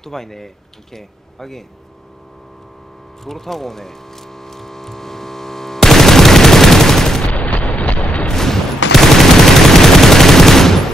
오토바이네. 오케이. 확인. 도로 타고 오네.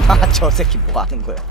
아 저 새끼 뭐 하는 거야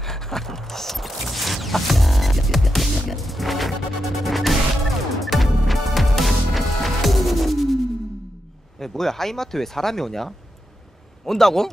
야, 뭐야 하이마트 왜 사람이 오냐? 온다고?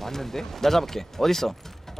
왔는데? 나 잡을게 어딨어 아,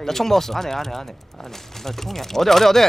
나 총 먹었어. 안에 안에 안에 안에. 나 총이 아니야. 어디 어디 어디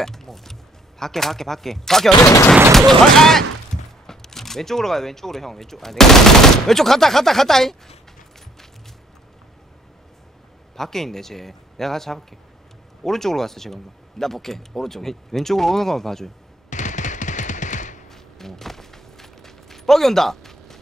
밖에 밖에 밖에. 밖에 어디 아, 아! 왼쪽으로 가요 왼쪽으로 형 왼쪽. 아 내가 왼쪽 갔다 갔다 갔다 이. 밖에 있네 쟤. 내가 같이 잡을게. 오른쪽으로 갔어 지금. 나 볼게 오른쪽 왼, 왼쪽으로 오는 거만 봐줘. 뻑이 온다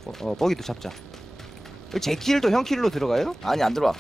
어, 어 뻐기도 잡자. 제 킬도 형 킬로 들어가요? 아니 안 들어와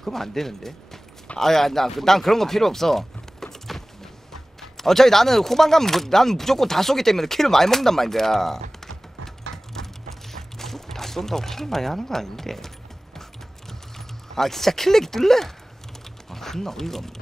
그러면 안 되는데. 아야 난, 난 그런 거 필요 없어 어차피 나는 후반 가면 무, 난 무조건 다 쏘기 때문에 킬을 많이 먹는단 말이야 다 쏜다고 킬 많이 하는 거 아닌데. 아 진짜 킬렉이 뜰래? 아 존나 어이가 없네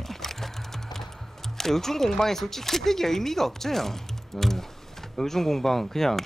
요즘 공방에 솔직히 킬되기 의미가 없죠 형. 응. 요즘 공방 그냥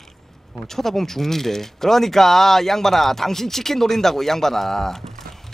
어, 쳐다보면 죽는데. 그러니까 이 양반아 당신 치킨 노린다고 이 양반아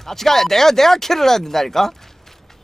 같이 가 내가 내가 킬을 해야 된다니까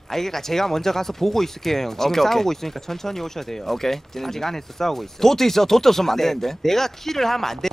아 이게 제가 먼저 가서 보고 있을게요 형. 지금 오케이, 오케이. 싸우고 있으니까 천천히 오셔야 돼요. 오케이 뛰는 아직 중. 안에서 싸우고 있어. 도트 있어 도트 없으면 안 네, 되는데 내가 킬을 하면 안 돼.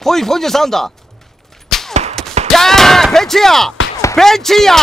포이 포인트 싸운다 야 벤치야 벤치야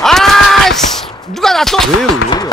아씨 누가 났어 왜요 왜요?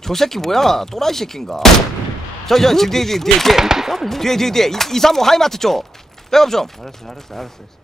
저 새끼 뭐야 또라이 새끼인가 저기 저기 뒤에 뒤에 뒤에 뒤에 뒤에 뒤에 뒤에 235 하이마트 쪽 백업 좀한 알았어 알았어 알았어.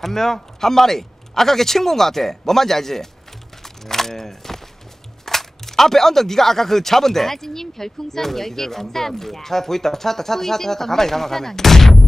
한 명? 마리 아까 걔 친구인 것 같아 뭔 말인지 알지 네. 앞에 언덕 네가 아까 그 잡은 데 아하즈님 별풍선 10개 감사합니다. 차 보였다 찾았다 찾았다 찾았다 건물 가만히 가만히 가만히 2,000원.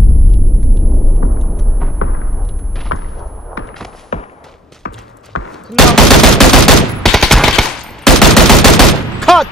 컷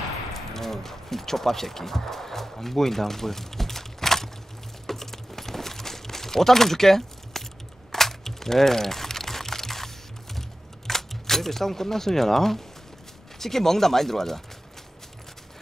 어. 족밥 새끼 안 보인다 안 보여 오탄 좀 줄게 네. 그래도 싸움 끝났으려나? 치킨 먹는다 많이 들어가자.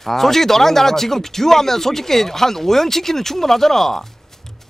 아, 솔직히 너랑 나랑 지금 듀오하면 솔직히 한 5연 치킨은 충분하잖아.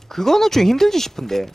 그거는 좀 힘들지 싶은데.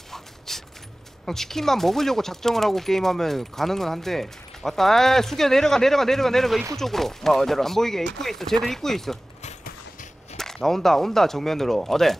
형 치킨만 먹으려고 작정을 하고 게임하면 가능은 한데. 왔다. 에 숙여 내려가 내려가 내려가 내려가. 입구 쪽으로. 어 어디로 안 왔어 보이게. 입구에 있어. 쟤들 입구에 있어. 나온다 온다 정면으로. 어디?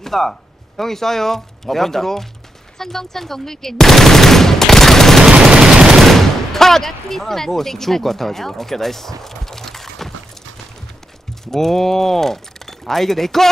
온다. 형이 쏴요. 어, 내 보인다. 앞으로 선봉천 동물깻님. 컷 아, 먹었어. 죽을 것? 같아가지고. 오케이 나이스 오 아 이거 내꺼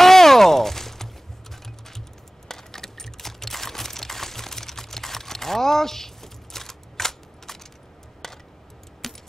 아씨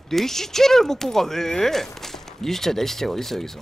내 시체를 먹고 가 왜 니 시체 내 시체가 어딨어 여기서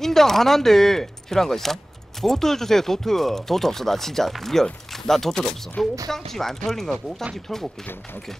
인당 하나인데 필요한 거 있어? 도트 주세요 도트. 도트 없어. 나 진짜 real. 나 도트도 없어. 저 옥상집 안 털린 거 같고 옥상집 털고 올게 제가 오케이.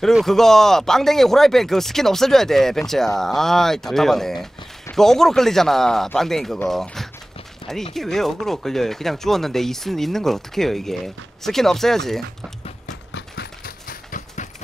그리고 그거 빵댕이 후라이팬 그 스킨 없애줘야 돼 벤츠야. 아이 답답하네. 그거 어그로 끌리잖아 빵댕이 그거. 아니 이게 왜 어그로 끌려요? 그냥 주웠는데 있, 있는 걸 어떻게 해요 이게? 스킨 없애야지.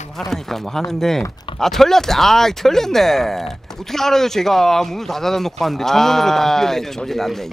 뭐 하라니까 뭐 하는데. 아 털렸대 아 털렸네 어떻게 알아요? 제가 문을 다 닫아놓고 왔는데 창문으로도 안아 뛰어내렸는데. 조진 않네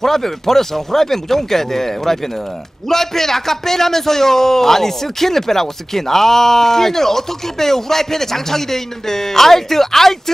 후라이팬 왜 버렸어? 후라이팬 무조건 껴야 돼 어, 후라이팬은. 후라이팬 아까 빼라면서요. 아니 스킨을 빼라고 스킨. 아 스킨을 어떻게 빼요? 후라이팬에 장착이 돼 있는데. Alt Alt!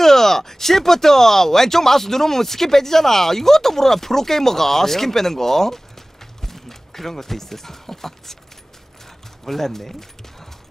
시프트! 왼쪽 마우스 누르면 스킨 빼지잖아. 이것도 모르나 프로게이머가 그래요? 스킨 빼는 거? 그런 것도 있었어. 몰랐네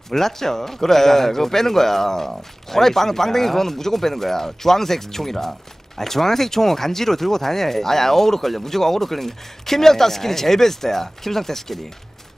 몰랐죠. 그래 그거 좀- 빼는 거야. 호라이 빵, 알겠습니다. 빵댕이 그거는 무조건 빼는 거야. 주황색 총이라. 아 주황색 총은 간지로 들고 다녀야지 아니 아니 어그로 걸려. 무조건 어그로 걸리는 거. 김열다 아이, 스킬이 아이. 제일 베스트야. 김상태 스킬이.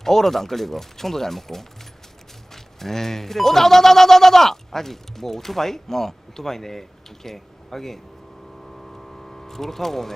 어그로도 안 걸리고. 총도 잘 먹고. 에이. 오다 오다 오다 오다 오다 오다 아니 뭐 오토바이? 어. 오토바이네. 오케이. 확인. 도로 타고 오네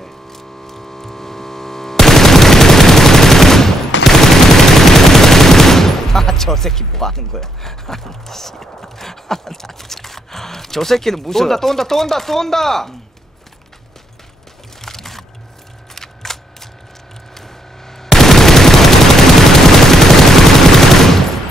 아, 저 새끼 뭐 하는 거야? 씨. 저 새끼는 또 무슨 온다 또 온다 또 온다 또 온다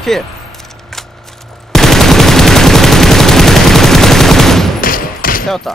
필. 세웠다.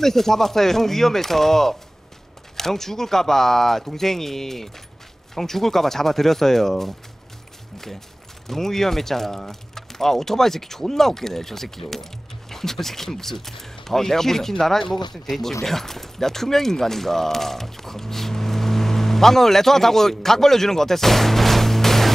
위험해서 잡았어요. 형 위험해서. 형 죽을까봐 동생이 형 죽을까봐 잡아드렸어요. 오케이. 너무 위험했잖아. 아 오토바이 새끼 존나 웃기네 저 새끼 저거 저 새끼 무슨 아 아, 내가 무슨 키리킨 나란히 먹었으면 됐지. 뭐 뭐. 내가 내가 투명 인간인가 조금 방금 레토나 타고. 각 벌려주는 거 어땠어?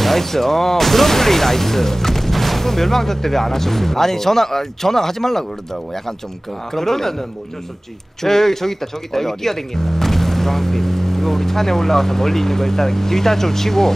nice. 어 그런 플레이 nice. 그럼 멸망전 때 왜 안 하셨어요? 아니 거? 전화 아, 전화 하지 말라고 그러더라고 약간 좀 그, 아, 그런 그러면은. 뭐 어쩔 수 음. 없지. 저- 저, 여기 저기 있다 저기 있다 어디, 여기 어디? 뛰어댕긴다. 주황빛. 이거 우리 산에 올라가서 멀리 있는 거 일단 일단 좀 치고.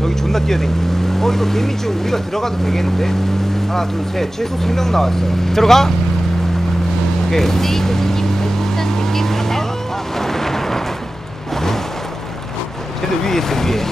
저기 존나 뛰어댕기. 어 이거 개미 지금 우리가 들어가도 되겠는데? 하나 둘 셋 최소 3명 나왔어. 들어가 오케이. DJ 도수님 별풍선 100개 감사. 쟤들 위에 있어 위에.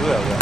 뭐야 뭐야.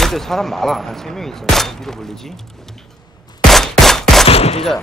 쟤들 사람 많아 한 3명 있어. 위로 걸리지? 이제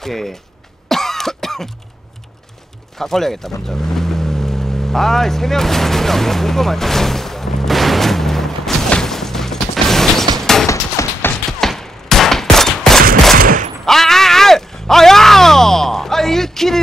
오케이. 각 벌려야겠다 먼저 아 3명 3명 내가 본거만 찍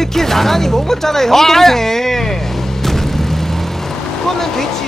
1kill 1kill 나란히 먹었잖아요 아, 형 동생. 그거면 됐지.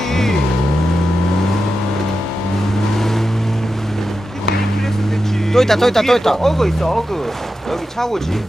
1kill 1kill 했으면 됐지. 또 있다, 또 있다, 또 있다. 어그 있어 어그. 여기 차고집.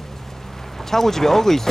차고집에 어그 있어.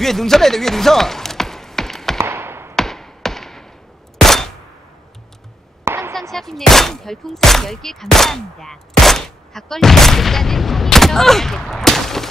위에 능선 해야 돼 위에 능선 항상 별풍선 10개 감사합니다. 각벌리는 일단은 형이 들어가야겠다.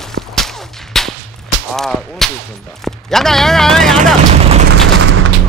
아 오른쪽 있습니다. 양강 양강 양강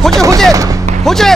호진 호진 호진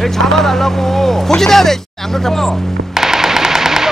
얘 잡아달라고. 호진해야 돼 양강 잡아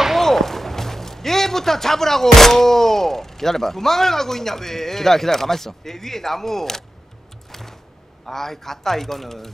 잡으라고. 얘부터 잡으라고. 기다려봐 도망을 가고 있냐 왜? 기다려 기다려 가만 있어 내 위에 나무. 아이 갔다 이거는.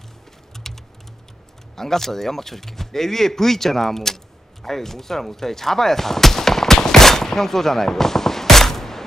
안 갔어 내 연막 쳐줄게 내 위에 V 있잖아 나무. 아유 못 살아 못 살아. 잡아야 살아. 형 쏘잖아 이거.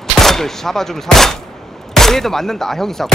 잡아줘 잡아주면 살아. 어, 얘도 맞는다. 아 형이 쐈고.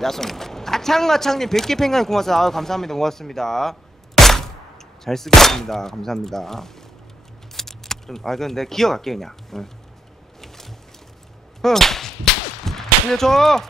내가 쏜 가창가창님 100개 팽간이 고맙습니다. 아유 감사합니다 고맙습니다. 잘 쓰겠습니다. 감사합니다. 좀, 아, 그건 내가 기어갈게, 그냥. 응. 어. 살려줘!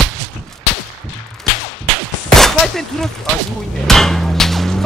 프라이팬 들었어. 아, 들고 있네.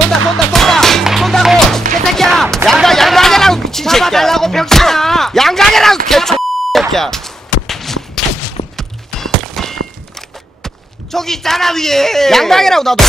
쏜다, 쏜다, 쏜다! 쏜다고! 개새끼야! 양강 양강이라고 미친 새끼야 잡아달라고, 병신아! 양강이라고 개초 새끼야 저기 있잖아, 위에! 양강이라고 나도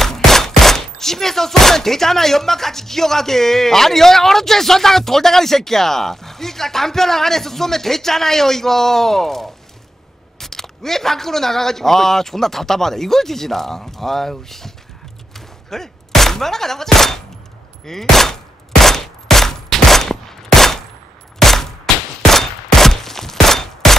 집에서 쏘면 되잖아, 연막같이 기어가게! 아니 여기 오른쪽에 쏜다고 돌대가리 새끼야 그러니까 담벼락 안에서 쏘면 됐잖아요, 이거! 왜 밖으로 나가가지고. 이거- 아 존나 답답하네 이걸 뒤지나 아유 씨 그래 얼마나 가나 보자 응?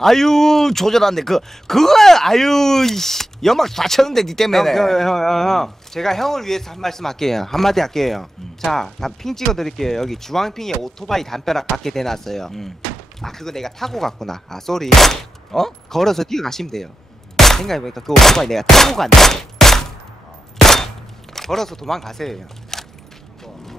아유 조절한데. 그 그거 아유 씨. 연막 다 쳤는데 니 때문에. 형 형 형형 제가 형을 위해서 한 말씀 할게요. 한마디 할게요. 음. 자핑 찍어 드릴게요. 여기 주황핑에 오토바이 담벼락 밖에 대놨어요. 음. 아 그거 내가 타고 갔구나. 아 sorry. 어? 걸어서 뛰어가시면 돼요. 생각해보니까 그 오토바이 내가 타고 갔네. 걸어서 도망가세요 형.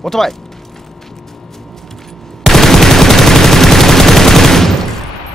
오토바이.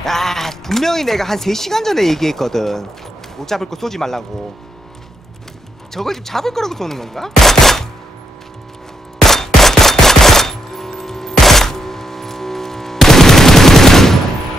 야 분명히 내가 한 3시간 전에 얘기했거든. 못 잡을 거 쏘지 말라고. 저걸 지금 잡을 거라고 쏘는 건가?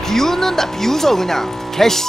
비웃는다 비웃어 그냥. 개씨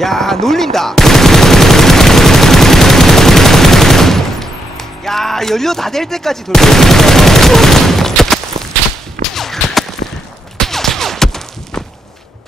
야 놀린다. 야 연료 다 될 때까지 돌려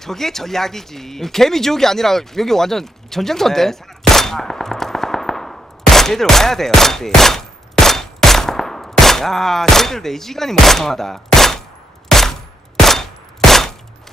저게 전략이지 개미 지옥이 아니라 여기 완전 전쟁터인데 네, 사람- 아. 쟤들 와야 돼요 그때 야 쟤들 내 시간이 멍청하다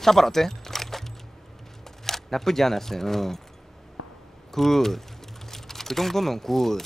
샷발 어때? 나쁘지 않았어요 어. good 그 정도면 good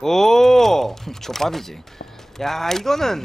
오! 족밥이지 야 이거는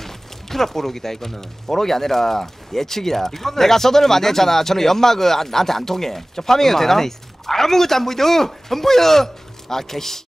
트라 뽀록이다 이거는. 뽀록이 아니라 예측이야. 이거는- 내가 서든을 많이 이거는 했잖아. 저는 연막을 안- 나한테 안 통해. 저 farming해도 되나? 아무것도 안 보여 안 보여. 아 개씨.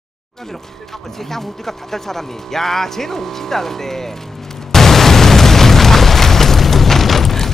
세상 모두가 다들 사람이. 야 쟤는 오진다 근데.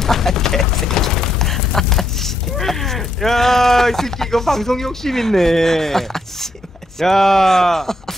야이 새끼 이거 방송 욕심 있네. 야 방송 욕심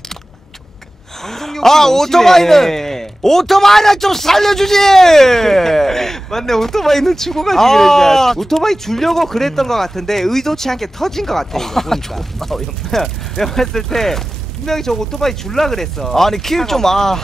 아, 오지네. 오토바이는- 오토바이는 좀 살려주지 맞네 오토바이는 주고 가지 아. 그랬냐 오토바이 주려고 그랬던 것 같은데 의도치 않게 터진 것 같아 이거 보니까 내가 봤을 때 분명히 저 오토바이 줄라 그랬어 아니 kill 좀 아.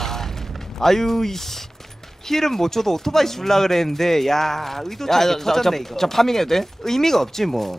아유 이씨. kill은 못 줘도 오토바이 줄라 그랬는데 야 의도치 야, 않게 저, 터졌네 저, 이거 저 farming해도 돼? 의미가 없지 뭐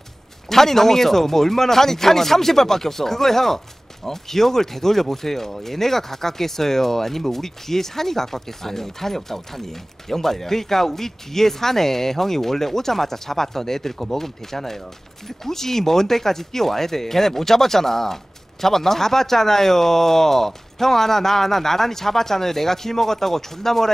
탄이 넘었어. 뭐 얼마나 탄이 탄이 부족한지. 30발밖에 없어. 그거 형 어? 기억을 되돌려 보세요 얘네가 가깝겠어요 아니면 우리 뒤에 산이 가깝겠어요 아니 탄이 없다고 탄이. 영발이야. 그러니까 우리 뒤에 산에 형이 원래 오자마자 잡았던 애들 거 먹으면 되잖아요. 근데 굳이 먼 데까지 뛰어와야 돼. 걔네 못 잡았잖아. 잡았나? 잡았잖아요. 형 하나 나 하나 나란히 잡았잖아요. 내가 kill 먹었다고 존나 뭐라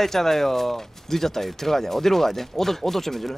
했잖아요. 늦었다. 들어가자. 어디로 가야 돼? 오더 오더 좀 해줄래?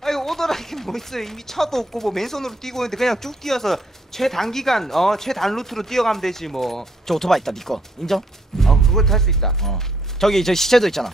아이 오더라게 뭐 있어요. 이미 차도 없고 뭐 맨손으로 뛰고 있는데 그냥 쭉 뛰어서 최단기간 어 최단 루트로 뛰어가면 되지 뭐. 저 오토바이 있다. 니꺼 인정? 어 그걸 탈 수 있다. 어. 저기 저 시체도 있잖아.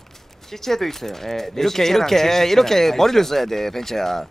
시체도 있어요. 예, 내 이렇게 시체랑 제 이렇게 시체랑 이렇게 다 머리를 있어요. 써야 돼 벤츠야.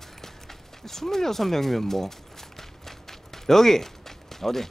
26명이면 뭐 여기 어디?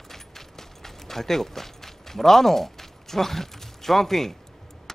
갈 데가 없다. 뭐라노? 주황 주황핑.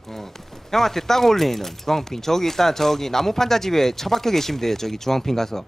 어. 형한테 딱 어울리는 주황핑. 저기 일단 저기 나무 판자 집에 처박혀 계시면 돼요. 저기 주황핑 가서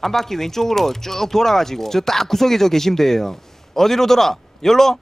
한 바퀴 왼쪽으로 쭉 돌아가지고 저 딱 구석에 저 계시면 돼요. 어디로 돌아? 열로?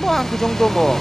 뭐 한 그 정도 뭐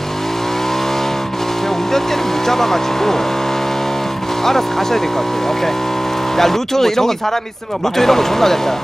제가 운전대를 못 잡아가지고 알아서 가셔야 될 것 같아요. 오케이. 야 루트 뭐 이런 거 사람 있으면 뭐 루트 이런 거 존나 됐다.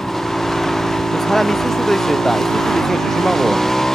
사람 있을 수도 있어 일단 있을 수도 있으니까 조심하고.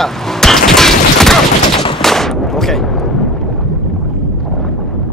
일단. 오케이.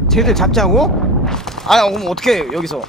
쟤들 잡자고? 아 그럼 어떻게 해, 여기서?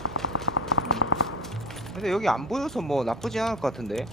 근데 여기 안 보여서 뭐 나쁘지 않을 것 같은데.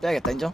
떼야겠다 인정?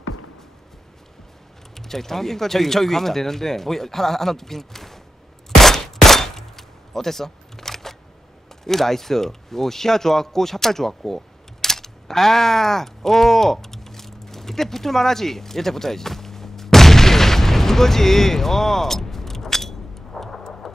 저기 있다 위에. 저기 저기 위에 가면 있다. 되는데. 뭐 하나 하나 핀. 어땠어? 이거 나이스. 요 시야 좋았고 샷발 좋았고. 아, 오. 이때 붙을 만 하지. 이때 붙어야지. 그거지. 어.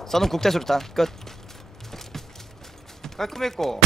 써는 국대 수류탄 끝. 깔끔했고.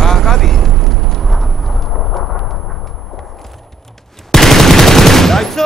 아, 까비. nice.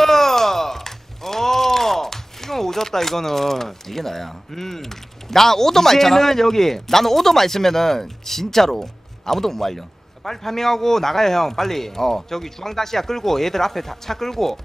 어. 이건 오졌다 이거는. 이게 나야. 음. 나 오더만 있잖아. 이제는 여기 나는 오더만 있으면은 진짜로 아무도 못 말려. 빨리 farming하고 나가요 형 빨리. 어. 저기 중앙 다시야 끌고 얘들 앞에 다, 차 끌고.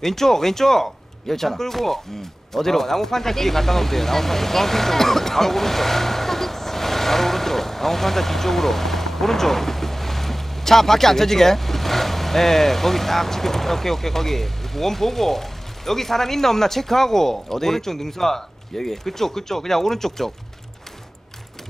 왼쪽 왼쪽. 여기 차 있잖아. 끌고. 응. 어디로? 어, 나무 판자 뒤에 갖다 놓으면 돼요. 나무 판자 중앙 쪽으로. 바로 오른쪽. 바로 오른쪽. 나무 판자 뒤쪽으로. 오른쪽. 차 밖에 안. 터지게. 예, 거기 딱 붙어. 오케이 오케이 거기. 원 보고 여기 사람 있나 없나 체크하고. 어디? 오른쪽 능선. 여기. 그쪽 그쪽 그냥 오른쪽 쪽.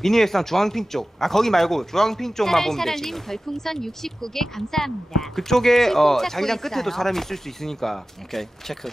미니회상 주황핑 쪽. 아 거기 말고 주황핑 쪽만 보면 돼. 지금. 사랄사라님 별풍선 69개 감사합니다. 그쪽에 실종 어 자기장 있어요. 끝에도 사람이 있을 수 있으니까 오케이 체크.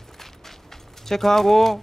체크하고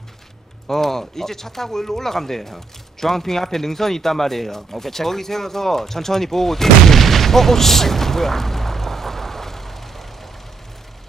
어 이제 차 타고 일로 올라가면 돼요. 형. 주황핑 앞에 능선이 있단 말이에요. 오케이 체크. 거기 세워서 천천히 보고 뛰는 게 어, 어, 씨. 뭐야?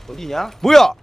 어디냐? 뭐야?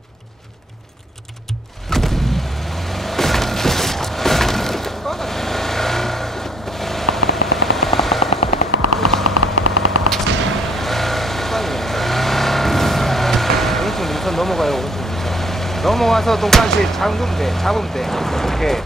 오른쪽 능선 넘어가요 오른쪽 능선 넘어 와서 동간씨 잡으면 돼 잡으면 돼. 오케이.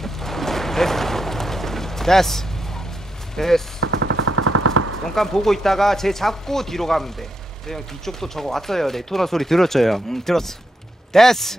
됐어. 됐어. 됐어. 동간 보고 있다가 쟤 잡고 뒤로 가면 돼. 네, 형 뒤쪽도 저거 왔어요. 네토나 소리 들었죠 형? 응 들었어. 됐어.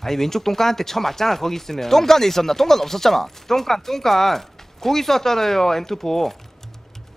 아니 왼쪽 똥간한테 쳐 맞잖아 거기 있으면. 똥간에 있었나? 똥간 없었잖아. 똥간 똥간. 거기 쐈잖아요 M24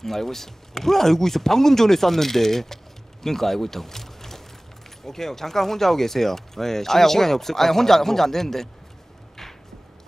응 알고 있어. 왜 알고 있어? 방금 전에 쐈는데. 그러니까 알고 있다고 오케이 형 잠깐 혼자 하고 계세요. 예 쉬는 아니, 시간이 혼- 없을 것 아니 같아요 혼자 혼자 안 되는데.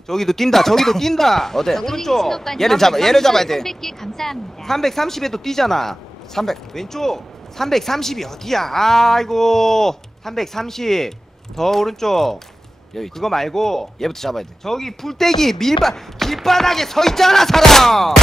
저기도 뛴다 저기도 뛴다. 어때? 오른쪽. 얘를 잡아, 얘를 잡아야 돼. 300개 감사합니다. 330에도 뛰잖아. 300 왼쪽. 330이 어디야? 아이고. 330 더 오른쪽. 여기 있다. 그거 말고. 얘부터 잡아야 돼. 저기 풀떼기 밀바 길바닥에 서 있잖아 사람.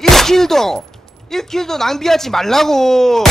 1킬도. 1킬도 낭비하지 말라고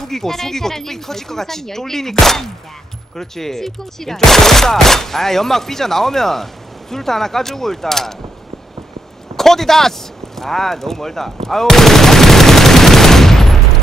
숙이고 숙이고 뚝배기 터질 것 같이 별풍선 10개 쫄리니까. 그렇지. 왼쪽으로 온다. 아 연막 삐져 나오면 수류탄 하나 까주고 일단. 코디다스! 아 너무 멀다. 아유.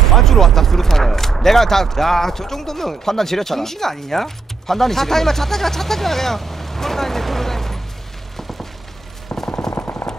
맞주로 왔다 수류탄을. 내가 다야저 정도면 판단 지렸잖아. 중식 아니냐? 판단이 차 지렸 타지마 차 타지마 차 타지마 그냥. 걸어 다니네 걸어 다니네.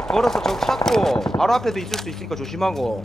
걸어서 저거 찾고 바로 앞에도 있을 수 있으니까 조심하고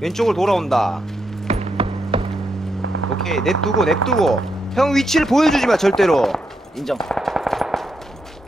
왼쪽을 돌아온다 오케이 냅두고 냅두고. 형 위치를 보여주지 마 절대로. 인정.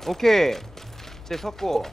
오케이. 이제 섰고.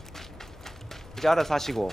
이제 알아서 하시고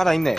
살아있네.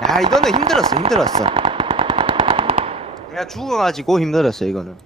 아 이거는 힘들었어 힘들었어. 내가 죽어가지고 힘들었어 이거는.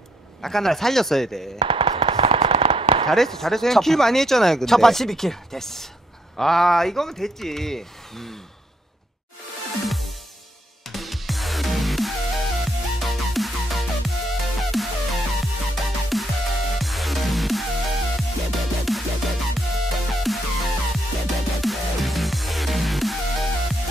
아까 날 살렸어야 돼. 잘했어 잘했어. 첫 형킬 많이 했잖아요 근데. 첫판 12킬. 됐어. 아 이거면 됐지. 음.